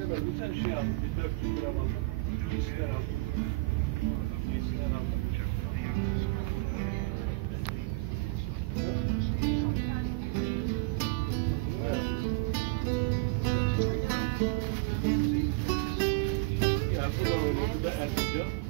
Geçen şey aldım, bir 400 gram aldım. İçinden aldım. İçinden aldım.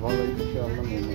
Vallahi bir şey anlamıyorum.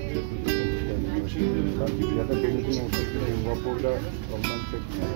Sanki ya da benzin olsa bir vapurda ondan çekmiyor.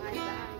Olmazsa bir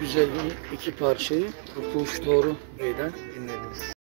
Güzel bir iki parçayı Kurtuluş Doğru Bey'den dinlediniz.